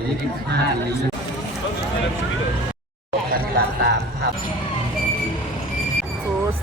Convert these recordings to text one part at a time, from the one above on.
รือผ้าหรือปฏิบัติตามครับฟูส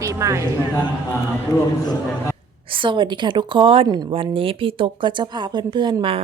ปีใหม่สวั สวัสดีค่ะทุกคน วันนี้พี่ตุ๊กก็จะพาเพื่อนๆมา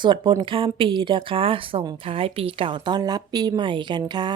สวดมนต์ข้ามปีนะคะ ส่งท้ายปีเก่าต้อนรับปีใหม่กันค่ะ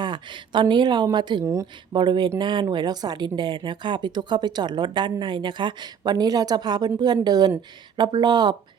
ตอนนี้เรามาถึงบริเวณหน้าหน่วยรักษาดินแดนนะคะ พี่ตุ๊กเข้าไปจอดรถด้านในนะคะ วันนี้เราจะพาเพื่อนๆเดิน รอบๆ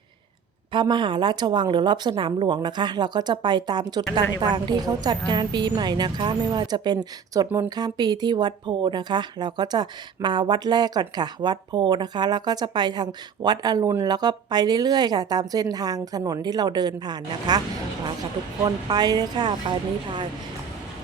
พระมหาราชวังหรือรอบสนามหลวงนะคะ เราก็จะไปตามจุดต่างๆ ที่เขาจัดงานปีใหม่นะคะ ไม่ว่าจะเป็นสวดมนต์ข้ามปีที่วัดโพนะคะ เราก็จะมาวัดแรกก่อนค่ะ วัดโพนะคะ แล้วก็จะไปทางวัดอรุณแล้วก็ไปเรื่อยๆค่ะ ตามเส้นทางถนนที่เราเดินผ่านนะคะมาค่ะทุกคนไปเลยค่ะไปนี้พา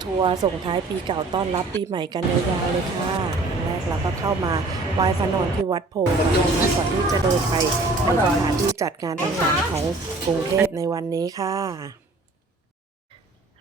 ทัวร์ส่งท้ายปีเก่าต้อนรับปีใหม่กันยาวๆเลยค่ะอัน แรกเราก็เข้ามาไหว้พระนอนที่วัดโพกันนะคะก่อนที่จะเดินไปในสถานที่จัดงานต่างๆของกรุงเทพในวันนี้ค่ะ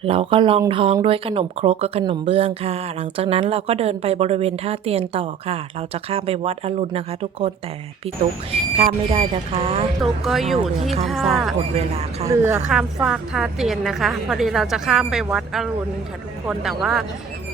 เราก็ลองท้องด้วยขนมครกกับขนมเบื้องค่ะ หลังจากนั้นเราก็เดินไปบริเวณท่าเตียนต่อค่ะ เราจะข้ามไปวัดอรุณนะคะ ทุกคนแต่พี่ตุ๊กข้ามไม่ได้นะคะตุ๊กก็อยู่ที่ข้ามท่าฟากหมดเวลาข้ามเรือข้ามฟากท่าเตียนนะคะ พอดีเราจะข้ามไปวัดอรุณค่ะทุกคนแต่ว่า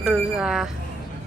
เรือ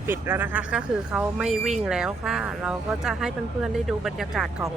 ปิดแล้วนะคะ ก็คือเขาไม่วิ่งแล้วค่ะ เราก็จะให้เพื่อนๆได้ดูบรรยากาศของ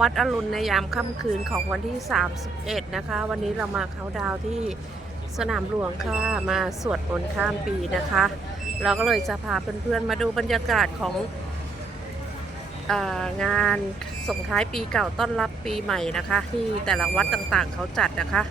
วัดอรุณในยามค่ำคืนของวันที่ 31 นะคะ วันนี้เรามาเขาดาวที่สนามหลวงค่ะ มาสวดมนต์ข้ามปีนะคะ เราก็เลยจะพาเพื่อนๆมาดูบรรยากาศขององานส่งท้ายปีเก่าต้อนรับปีใหม่นะคะ ที่แต่ละวัดต่างๆ เขาจัดนะคะ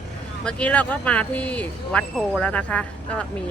เมื่อกี้เราก็มาที่วัดโพแล้วนะคะ ก็มี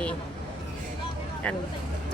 การ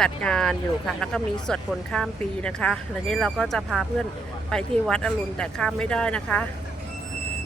จัดงานอยู่ค่ะ แล้วก็มีสวดมนข้ามปีนะคะแล้วนี้เราก็จะพาเพื่อนไปที่วัดอรุณแต่ข้ามไม่ได้นะคะ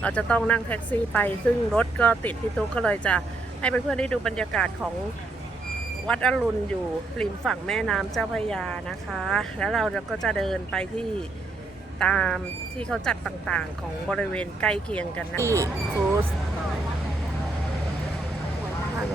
เราจะต้องนั่งแท็กซี่ไป ซึ่งรถก็ติดพี่ตุ๊กก็เลยจะให้เพื่อนๆได้ดูบรรยากาศของวัดอรุณอยู่ริมฝั่งแม่น้ำเจ้าพระยานะคะ แล้วเราก็จะเดินไปที่ตามที่เขาจัดต่างๆ ของบริเวณใกล้เคียงกันนะที่ฟูส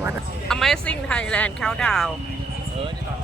วัด Amazing Thailand Countdown เ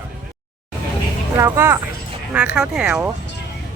เราก็มาเข้าแถว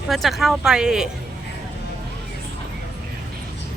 เพื่อจะเข้าไป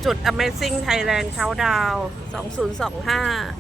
จุด Amazing Thailand Countdown 2025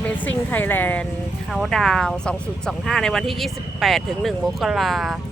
Amazing Thailand เขาดาว 2025 ในวันที่ 28 ถึง 1 มกรานี่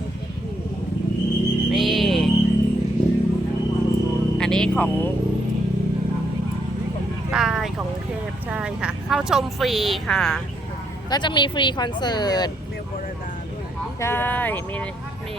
ของป้ของกรุงเทพใช่ค่ะ เข้าชมฟรีค่ะ ก็จะมีฟรีคอนเสิร์ตใช่มีมี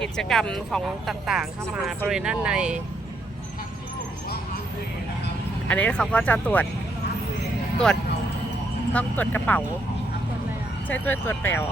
กิจกรรมของต่างๆ เข้ามาบริเวณด้านใน อันนี้เขาก็จะตรวจตรวจต้องตรวจกระเป๋า ใช่ตรวจตรวจแปลว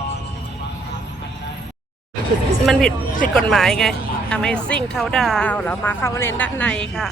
มันผิดผิดกฎหมายไง Amazing เข้าดาวแล้วมาเข้าเลนด้านในค่ะ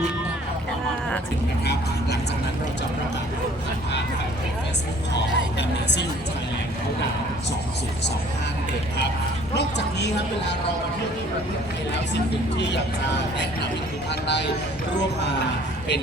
นี่นะครับหลังจากนั้นเราจะประกาศผลนะครับทางเฟซบุ๊กของ Amazing Thailand เขาดาว2025นั่นเองครับ นอกจากนี้ครับเวลาเรามาเที่ยวที่ประเทศไทยแล้วสิ่งหนึ่งที่อยากจะแนะนำให้ทุกท่านได้ร่วมมา เป็น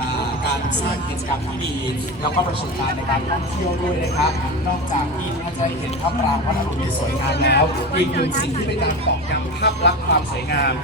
อ่าการสร้างกิจกรรมที่ดี แล้วก็ประสบการณ์ในการท่องเที่ยวด้วยนะครับ นอกจากที่น่าจะเห็นภาพปรางวัดอรุณที่สวยงามแล้วอีกหนึ่งสิ่งที่เป็นการตอกย้ำภาพลักษณ์ความสวยงาม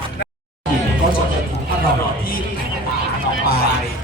ก็จะเป็นของพระเราที่แตกต่างออกไป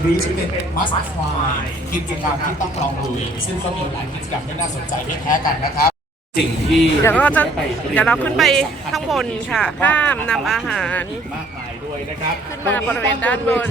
หรือจะเป็นมัสควายกิจกรรมที่ต้องลองดูซึ่งก็มีหลายกิจกรรมที่น่าสนใจไม่แพ้กันนะครับสิ่งที่เดี๋ยวเราจะเดี๋ยวเราขึ้นไปข้างบนค่ะ ห้ามนำอาหารมากมายด้วยนะครับขึ้นมาบริเวณด้านบน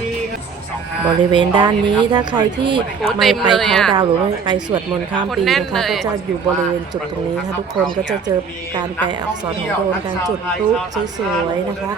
บริเวณด้านนี้ถ้าใครที่โอ้ไม่เต็มไปเลยเขาอะน์ดาวน์หรือไม่ไปสวดมนต์ข้ามปีคนแน่นนะคะเลยก็จะอยู่บริเวณจุดตรงนี้ค่ะทุกคนก็จะเจอการแปลอักษรของโดรนการจุดพลุสวยๆนะคะ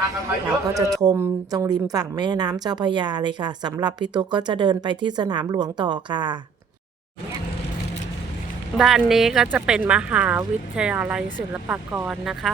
เราก็จะชมตรงริมฝั่งแม่น้ำเจ้าพระยาเลยค่ะสำหรับพี่ตุ๊กก็จะเดินไปที่สนามหลวงต่อค่ะ ด้านนี้ก็จะเป็นมหาวิทยาลัยศิลปากรนะคะ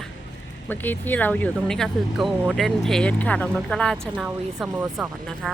เมื่อกี้ที่เราอยู่ตรงนี้ก็คือโกลเด้นเพจค่ะตรงนั้นก็ราชนาวีสโมสรนะคะ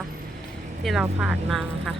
ที่เราผ่านมาค่ะ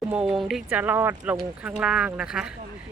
อุโมงค์ที่จะลอดลงข้างล่างนะคะ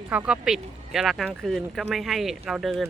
เขาก็ปิดเวลากลางคืนก็ไม่ให้เราเดิน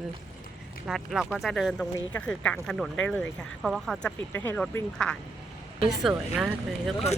รัดเราก็จะเดินตรงนี้ก็คือกลางถนนได้เลยค่ะ เพราะว่าเขาจะปิดไม่ให้รถวิ่งผ่านนี่สวยมากเลยทุกคน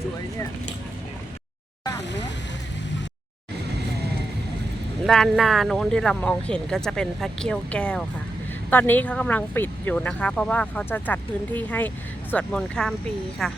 ด้านหน้าโน้นที่เรามองเห็นก็จะเป็นพระเกี้ยวแก้วค่ะ ตอนนี้เขากำลังปิดอยู่นะคะ เพราะว่าเขาจะจัดพื้นที่ให้สวดมนต์ข้ามปีค่ะ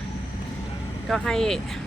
ก็ให้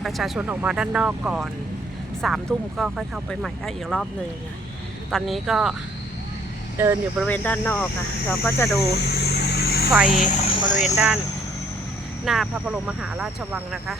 ประชาชนออกมาด้านนอกก่อนสามทุ่มก็ค่อยเข้าไปใหม่ได้อีกรอบหนึ่งตอนนี้ก็เดินอยู่บริเวณด้านนอกค่ะเราก็จะดูไฟบริเวณด้านหน้าพระบรมมหาราชวังนะคะ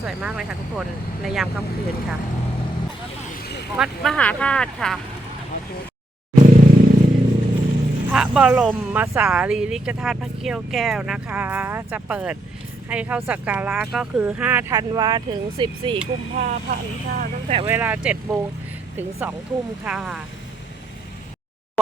สวยมากเลยค่ะทุกคนในยามค่ำคืนค่ะวัดมหาธาตุค่ะ พระบรมมาสารีริกธาตุพระเกี้ยวแก้วนะคะ จะเปิดให้เข้าสักการะก็คือ 5 ธันวาถึง 14 กุมภาพันธ์ค่ะตั้งแต่เวลา7โมงถึง 2 ทุ่มค่ะ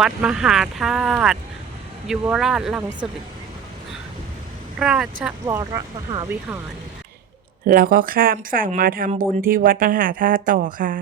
วัดมหาธาตุยุวราชลังสิตราชวรมหาวิหาร แล้วก็ข้ามฝั่งมาทำบุญที่วัดมหาธาตุต่อค่ะ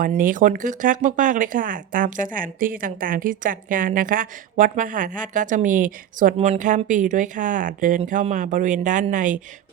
วันนี้คนคึกคักมากๆเลยค่ะ ตามสถานที่ต่างๆที่จัดงานนะคะ วัดมหาธาตุก็จะมีสวดมนต์ข้ามปีด้วยค่ะ เดินเข้ามาบริเวณด้านใน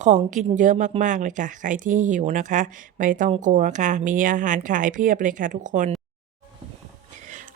ของกินเยอะมากๆเลยค่ะ ใครที่หิวนะคะ ไม่ต้องกลัวค่ะ มีอาหารขายเพียบเลยค่ะทุกคน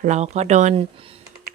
เราก็เดิน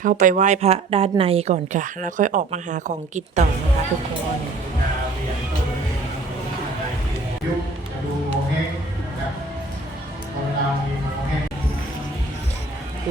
เข้าไปไหว้พระด้านในก่อนค่ะ แล้วค่อยออกมาหาของกินต่อนะคะทุกคน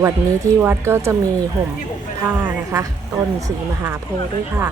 วันนี้ที่วัดก็จะมีห่มผ้านะคะ ต้นสีมหาโพธิ์ด้วยค่ะ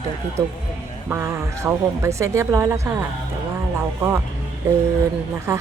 เดี๋ยวพี่ตุ๊กมาเขาห่มไปเสร็จเรียบร้อยแล้วค่ะ แต่ว่าเราก็เดินนะคะ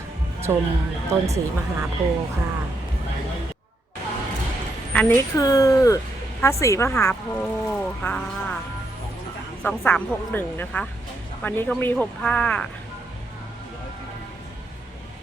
ชมต้นสีมหาโพธิ์ค่ะ อันนี้คือพระศรีมหาโพธิ์ค่ะสองสามหกหนึ่งนะคะ วันนี้ก็มีห่มผ้า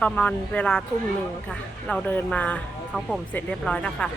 ประมาณเวลาทุ่มหนึ่งค่ะ เราเดินมาเขาผมเสร็จเรียบร้อยแล้วค่ะ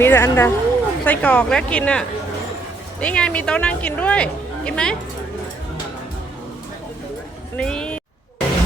มีแต่อันเดะไส้กรอกแล้วกินอะ นี่ไงมีโต๊ะนั่งกินด้วย กินไหม นี่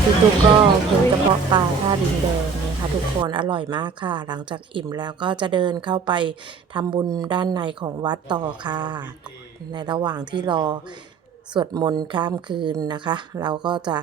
พี่ตุ๊กก็เป็นกระเพาะปลาท่าดินแดงนะคะทุกคนอร่อยมากค่ะ หลังจากอิ่มแล้วก็จะเดินเข้าไปทำบุญด้านในของวัดต่อค่ะ ในระหว่างที่รอสวดมนต์ข้ามคืนนะคะ เราก็จะ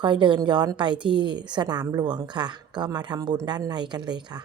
ค่อยเดินย้อนไปที่สนามหลวงค่ะ ก็มาทำบุญด้านในกันเลยค่ะ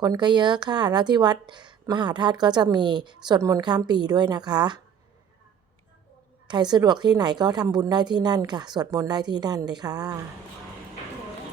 คนก็เยอะค่ะ แล้วที่วัดมหาธาตุก็จะมีสวดมนต์ข้ามปีด้วยนะคะ ใครสะดวกที่ไหนก็ทำบุญได้ที่นั่นค่ะ สวดมนต์ได้ที่นั่นเลยค่ะ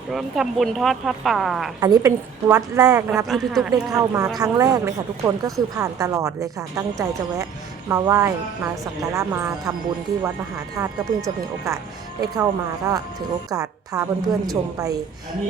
ร่วมทำบุญทอดพระป่า อันนี้เป็นวัดแรกนะครับวัดที่พี่ตุ๊กได้เข้ามามหาธาตุครั้งแรกเลยค่ะ ทุกคนก็คือผ่านตลอดเลยค่ะ ตั้งใจจะแวะมาไหว้มาสักการะมาทำบุญที่วัดมหาธาตุก็เพิ่งจะมีโอกาสได้เข้ามาก็ถือโอกาสพาเพื่อนๆชมไป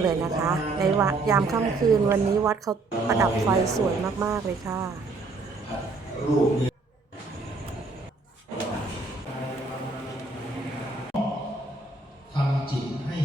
เลยนะคะ ในวัดยามค่ำคืนวันนี้วัดเขาประดับไฟสวยมากๆเลยค่ะ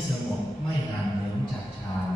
สงบไม่ห่างเหินจากฌาน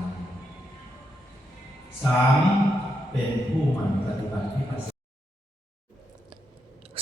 สามเป็นผู้หมั่นปฏิบัติให้ประส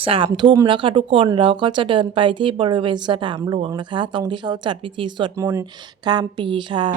สามทุ่มแล้วค่ะทุกคนเราก็จะเดินไปที่บริเวณสนามหลวงนะคะ ตรงที่เขาจัดพิธีสวดมนต์ข้ามปีค่ะ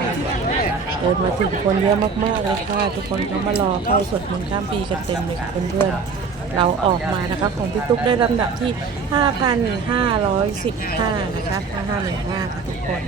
เดินมาถึงคนเยอะมากๆเลยค่ะ ทุกคนเขามารอเข้าสวดมนต์ข้ามปีกันเต็มเลยค่ะเพื่อนๆ เราออกมานะคะของพี่ตุ๊กได้ลำดับที่ 5,515 นะคะ5515ค่ะทุกคน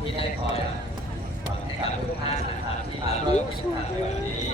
ที่ได้ขอให้กับทุกท่านะครับที่มาร่วมกิจกรรมในวันนี้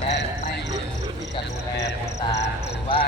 และไม่ลืมที่จะดูแลดวงตาหรือว่า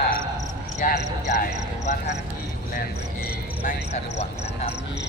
ญาติผู้ใหญ่หรือว่าท่านที่ดูแลตัวเองไม่สะดวกนะครับที่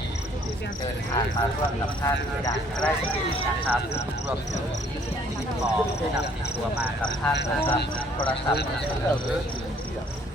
เดินทางมาร่วมกับท่านอย่างใกล้ชิดนะครับรวมถึงสิ่ง ของที่นำติดตัวมากับท่านนะครับโทรศัพท์มือถือ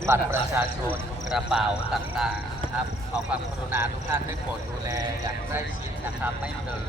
บัตรประชาชนกระเป๋าต่างๆนะครับขอความกรุณาทุกท่านได้โปรดดูแลอย่างใกล้ชิดนะครับไม่เผลอ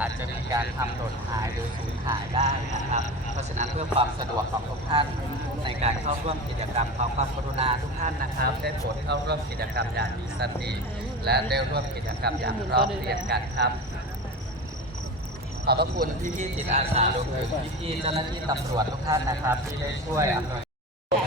อาจจะมีการทำหล่นหายหรือสูญหายได้นะครับ เพราะฉะนั้นเพื่อความสะดวกของทุกท่านในการเข้าร่วมกิจกรรมขอความกรุณาทุกท่านนะครับ ได้โปรดเข้าร่วมกิจกรรมอย่างมีสติและได้ร่วมกิจกรรมอย่างรอบเรียนกันครับ ขอบพระคุณพี่ๆจิตอาสารวมถึงพี่ๆเจ้าหน้าที่ตำรวจทุกท่านนะครับ ที่ได้ช่วยอำนวย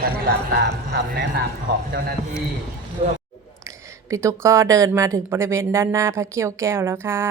ปฏิบัติตามคำแนะนำของเจ้าหน้าที่เพื่อพี่ตุ๊กก็เดินมาถึงบริเวณด้านหน้าพระเกี้ยวแก้วแล้วค่ะ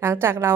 หลังจากเรา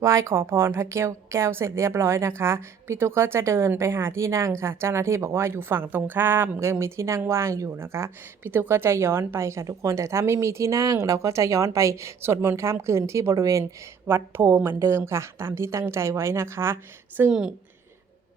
ไหว้ขอพรพระแก้วแก้วเสร็จเรียบร้อยนะคะ พี่ตุ๊กก็จะเดินไปหาที่นั่งค่ะ เจ้าหน้าที่บอกว่าอยู่ฝั่งตรงข้ามยังมีที่นั่งว่างอยู่นะคะ พี่ตุ๊กก็จะย้อนไปค่ะทุกคน แต่ถ้าไม่มีที่นั่งเราก็จะย้อนไปสวดมนต์ข้ามคืนที่บริเวณวัดโพเหมือนเดิมค่ะ ตามที่ตั้งใจไว้นะคะ ซึ่ง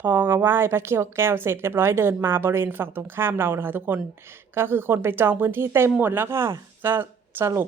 พอไหว้พระเขี้ยวแก้วเสร็จเรียบร้อยเดินมาบริเวณฝั่งตรงข้ามเรานะคะ ทุกคนก็คือคนไปจองพื้นที่เต็มหมดแล้วค่ะ ก็สรุป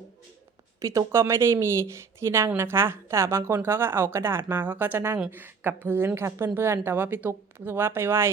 พี่ตุ๊กก็ไม่ได้มีที่นั่งนะคะ แต่บางคนเขาก็เอากระดาษมาเขาก็จะนั่งกับพื้นค่ะเพื่อนๆ แต่ว่าพี่ตุ๊กว่าไปไหว้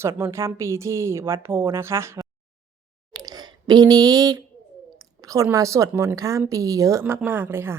สวดมนต์ข้ามปีที่วัดโพนะคะ ปีนี้คนมาสวดมนต์ข้ามปีเยอะมาก ๆ เลยค่ะ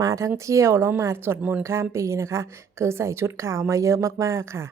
มาทั้งเที่ยวแล้วมาสวดมนต์ข้ามปีนะคะ คือใส่ชุดขาวมาเยอะมากๆค่ะ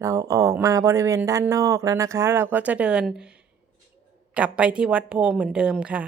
เราออกมาบริเวณด้านนอกแล้วนะคะ เราก็จะเดินกลับไปที่วัดโพเหมือนเดิมค่ะ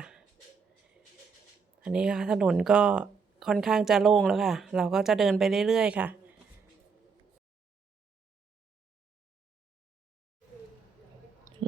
อันนี้ค่ะถนนก็ค่อนข้างจะโล่งแล้วค่ะ เราก็จะเดินไปเรื่อยๆค่ะ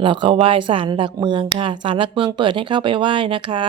เราก็ไหว้ศาลหลักเมืองค่ะศาลหลักเมืองเปิดให้เข้าไปไหว้นะคะ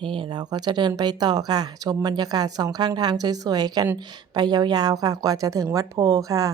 นี่เราก็จะเดินไปต่อค่ะ ชมบรรยากาศสองข้างทางสวยๆกันไปยาวๆค่ะ กว่าจะถึงวัดโพค่ะ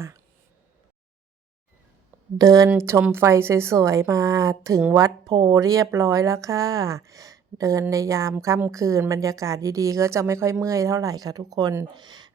เดินชมไฟสวยๆมาถึงวัดโพเรียบร้อยแล้วค่ะ เดินในยามค่ำคืนบรรยากาศดีๆ ก็จะไม่ค่อยเมื่อยเท่าไหร่ค่ะทุกคน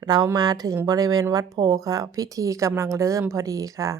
เรามาถึงบริเวณวัดโพค่ะ พิธีกำลังเริ่มพอดีค่ะ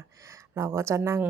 เราก็จะนั่ง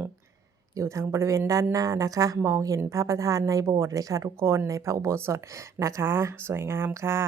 อยู่ทางบริเวณด้านหน้านะคะ มองเห็นพระประธานในโบสถ์เลยค่ะทุกคนในพระอุโบสถนะคะ สวยงามค่ะ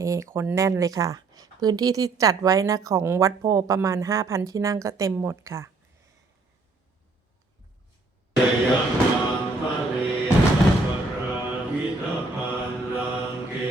นี่คนแน่นเลยค่ะ พื้นที่ที่จัดไว้นะของวัดโพประมาณ 5,000 ที่นั่งก็เต็มหมดค่ะ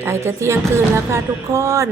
ล้จะเที่ยงคืนแล้วค่ะทุกคน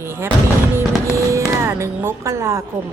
นี่แฮปปี้นิวเยียร์หนึ่งมกราคม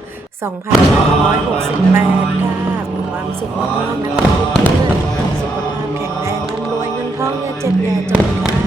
2568 ค่ะมีความสุขมากๆนะคะเพื่อนๆสุขภาพแข็งแรงร่ำรวยเงินทองอย่าเจ็บอย่าจนค่ะ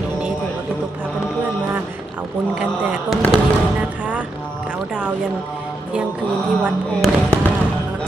ปีนี้ถือว่าพี่ตุ๊กพาเพื่อนๆมา เอาบุญกันแต่ต้นปีเลยนะคะเขาดาวยันเที่ยงคืนที่วัดโพเลยค่ะ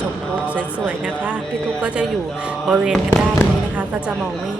ชมรูปสวยๆนะคะ พี่ตุ๊กก็จะอยู่บริเวณกันด้านนี้นะคะ ก็จะมองไม่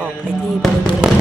ออกไปที่บริเวณ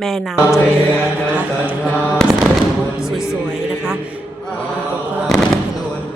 แม่น้ำเจ้าพระยานะคะก็จะเห็นรูปสวยๆนะคะ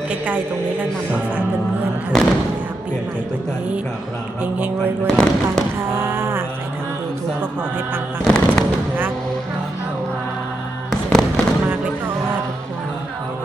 ใกล้ๆตรงนี้ก็นำมาฝากเพื่อนๆค่ะนะคะปีใหม่วันนี้เฮงๆรวยๆปังๆค่ะใครทำยูทูบก็ขอให้ปังๆนนะคะสวยมากเลยค่ะทุกคน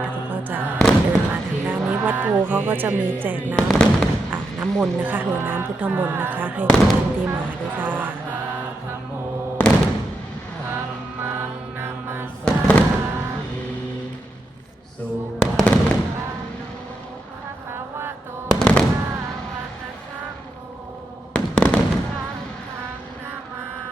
แล้วก็จะเดินมาทางด้านนี้วัดโพเขาก็จะมีแจกน้ำน้ำมนต์นะคะหรือน้ำพุทธมนต์นะคะ ให้ทุกท่านที่มาด้วยค่ะ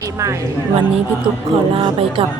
ปีใหม่ วันนี้พี่ตุ๊กขอลาไปกับ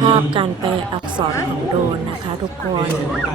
ภาพการแปลอักษรของโดนนะคะทุกคน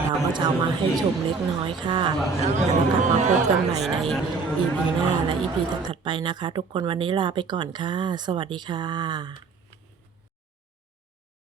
เราก็จะเอามาให้ชมเล็กน้อยค่ะ แล้วกลับมาพบกันใหม่ใน EP หน้าและ EP ถัดๆไปนะคะ ทุกคนวันนี้ลาไปก่อนค่ะ สวัสดีค่ะ